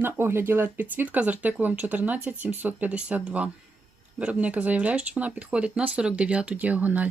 На огляді LED підсвітка з артикулом 14752. Виробник заявляє, що вона підходить на 49-ту діагональ.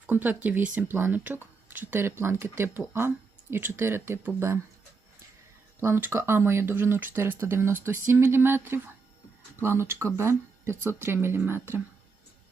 В комплекті 8 планочок, 4 планки типу А і 4 типу Б. Планочка А має довжину 497 мм, планочка Б 503 мм.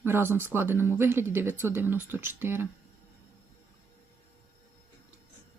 Разом в складеному вигляді 994.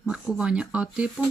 Маркування А типу.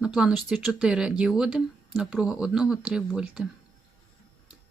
На планочці 4 діоди, напруга 1-3 вольти.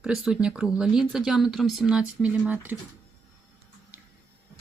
Присутня кругла лінза діаметром 17 мм.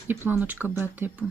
І планочка Б типу.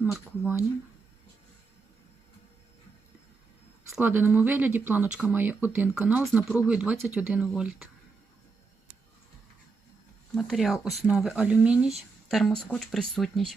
Маркування. В складеному вигляді планочка має один канал з напругою 21 вольт. Матеріал основи алюміній, термоскоч присутній.